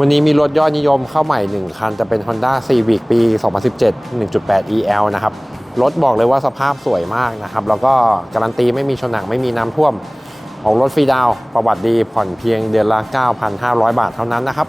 วันนี้มีรถยอดนิยมเข้าใหม่ 1 คันจะเป็น Honda Civic ปี 2017 1.8 EL นะครับ รถบอกเลยว่าสภาพสวยมากนะครับ แล้วก็การันตีไม่มีชนหนักไม่มีน้ำท่วมออกรถฟรีดาว ประวัติดีผ่อนเพียงเดือนละ 9,500 บาทเท่านั้นนะครับ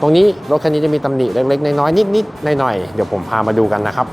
ตรงนี้รถคันนี้จะมีตำหนิเล็ก ๆ น้อยๆนิดๆหน่อยๆเดี๋ยวผมพามาดูกันนะครับ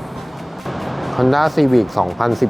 Honda Civic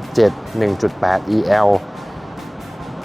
2017 1.8 EL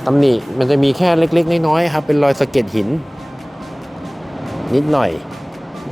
ตำหนิมันจะมีแค่เล็ก ๆ น้อยๆครับเป็นรอยสะเก็ดหิน นิดหน่อย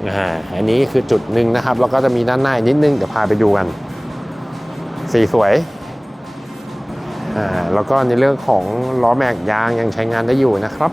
อ่าอันนี้คือจุดหนึ่งนะครับ แล้วก็จะมีด้านหน้าอีกนิดนึงเดี๋ยวพาไปดูกัน สีสวยอ่าแล้วก็ในเรื่องของล้อแม็กยางยังใช้งานได้อยู่นะครับ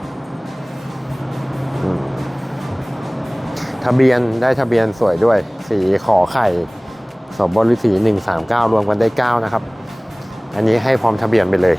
ทะเบียนได้ทะเบียนสวยด้วย สีขอไข่สบบริสี139 รวมกันได้ 9 นะครับ อันนี้ให้พร้อมทะเบียนไปเลย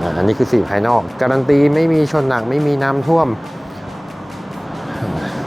อ่าอันนี้คือสีภายนอก การันตีไม่มีชนหนักไม่มีน้ำท่วม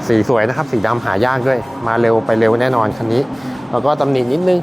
สีสวยนะครับ สีดำหายากด้วย มาเร็วไปเร็วแน่นอนคันนี้ แล้วก็ตำหนินิดนึง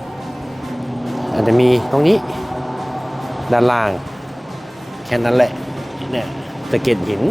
อาจจะมีตรงนี้ ด้านล่าง แค่นั้นแหละเนี่ยตะเก็ดหิน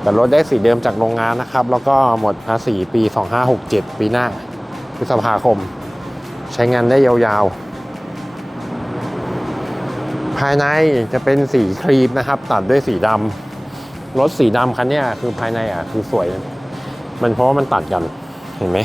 แต่รถได้สีเดิมจากโรงงานนะครับ แล้วก็หมดภาษีปี 2567 ปีหน้าพฤษภาคม ใช้งานได้ยาวๆ ภายในจะเป็นสีครีมนะครับ ตัดด้วยสีดำรถสีดำคันนี้คือภายในอะคือสวย มันเพราะว่ามันตัดกัน เห็นไหม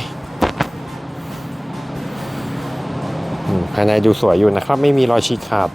ภายในดูสวยอยู่นะครับ ไม่มีรอยฉีกขาด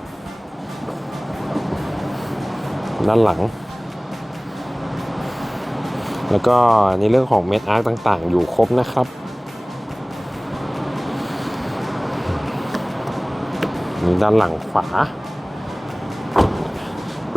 ด้านหลัง แล้วก็ในเรื่องของเม็ดอาร์คต่างๆ อยู่ครบนะครับนี่ด้านหลังขวา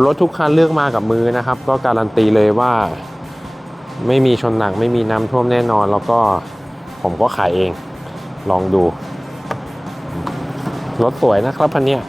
รถทุกคันเลือกมากับมือนะครับ ก็การันตีเลยว่า ไม่มีชนหนักไม่มีน้ำท่วมแน่นอน แล้วก็ผมก็ขายเองลองดู รถสวยนะครับคันเนี้ย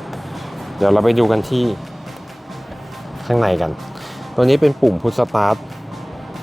เดี๋ยวเราไปดูกันที่ข้างในกัน ตัวนี้เป็นปุ่มพุทสตาร์ท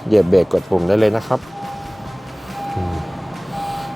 เหยียบเบรกกดปุ่มได้เลยนะครับ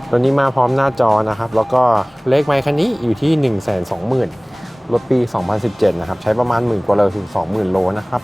ตัวนี้มาพร้อมหน้าจอนะครับ แล้วก็เลขไมค์คันนี้อยู่ที่ 1 2 0 0 0 0รถปี 2017 นะครับ ใช้ประมาณหมื่นกว่าโลถึง20,000 โลนะครับ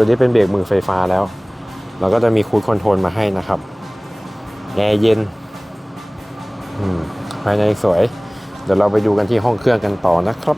ตัวนี้เป็นเบรกมือไฟฟ้าแล้ว เราก็จะมีคูดคอนโทรลมาให้นะครับแอร์เย็นอืมภายในสวย เดี๋ยวเราไปดูกันที่ห้องเครื่องกันต่อนะครับ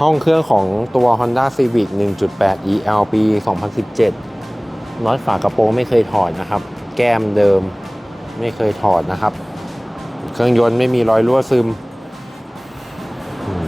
ห้องเครื่องของตัว Honda Civic 1.8 EL ปี 2017น็อตฝากระโปรงไม่เคยถอดนะครับ แก้มเดิมไม่เคยถอดนะครับ เครื่องยนต์ไม่มีรอยรั่วซึมอืม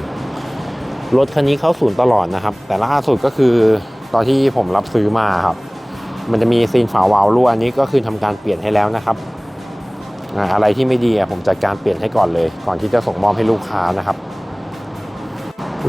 รถคันนี้เข้าศูนย์ตลอดนะครับ แต่ล่าสุดก็คือ ตอนที่ผมรับซื้อมาครับ มันจะมีซีนฝาวาล์วรั่วอันนี้ก็คือทำการเปลี่ยนให้แล้วนะครับอะไรที่ไม่ดีผมจัดการเปลี่ยนให้ก่อนเลย ก่อนที่จะส่งมอบให้ลูกค้านะครับ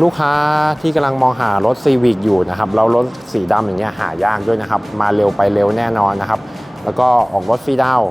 ลูกค้าที่กำลังมองหารถ Civic อยู่นะครับแล้วรถสีดำอย่างเงี้ยหายากด้วยนะครับ มาเร็วไปเร็วแน่นอนนะครับ แล้วก็ออกรถฟรีดาวน์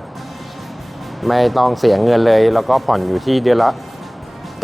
ไม่ต้องเสียเงินเลย แล้วก็ผ่อนอยู่ที่เดือนละ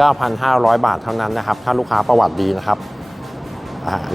9,500 บาทเท่านั้นนะครับ ถ้าลูกค้าประวัติดีนะครับ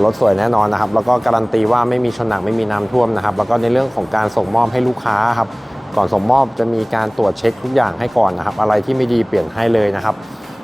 รถสวยแน่นอนนะครับ แล้วก็การันตีว่าไม่มีชนหนักไม่มีน้ำท่วมนะครับ แล้วก็ในเรื่องของการส่งมอบให้ลูกค้าครับ ก่อนส่งมอบจะมีการตรวจเช็คทุกอย่างให้ก่อนนะครับ อะไรที่ไม่ดีเปลี่ยนให้เลยนะครับ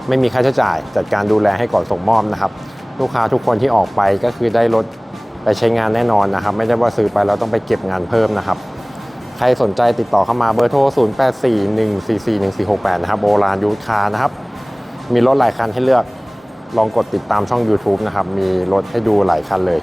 ไม่มีค่าใช้จ่าย จัดการดูแลให้ก่อนส่งมอบนะครับ ลูกค้าทุกคนที่ออกไปก็คือได้รถไปใช้งานแน่นอนนะครับ ไม่ได้ว่าซื้อไปแล้วต้องไปเก็บงานเพิ่มนะครับ ใครสนใจติดต่อเข้ามาเบอร์โทร 0841441468 นะครับโบราณยูทคาร์นะครับ มีรถหลายคันให้เลือก ลองกดติดตามช่อง YouTube นะครับ มีรถให้ดูหลายคันเลย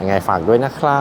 ยังไงฝากด้วยนะครับ